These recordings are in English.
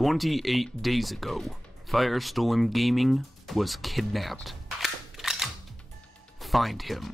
28 days ago, Firestorm Gaming was kidnapped. Find him.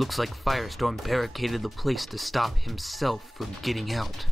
Looks like Firestorm barricaded the place to stop himself from getting out.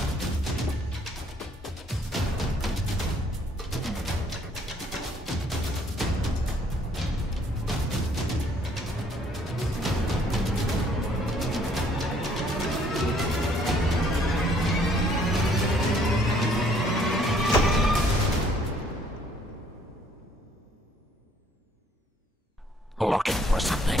Looking for something.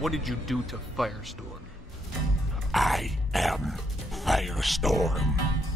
What did you do to Firestorm? I am Firestorm.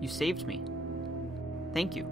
You saved me. Thank you.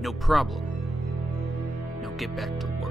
No problem. Now get back to work.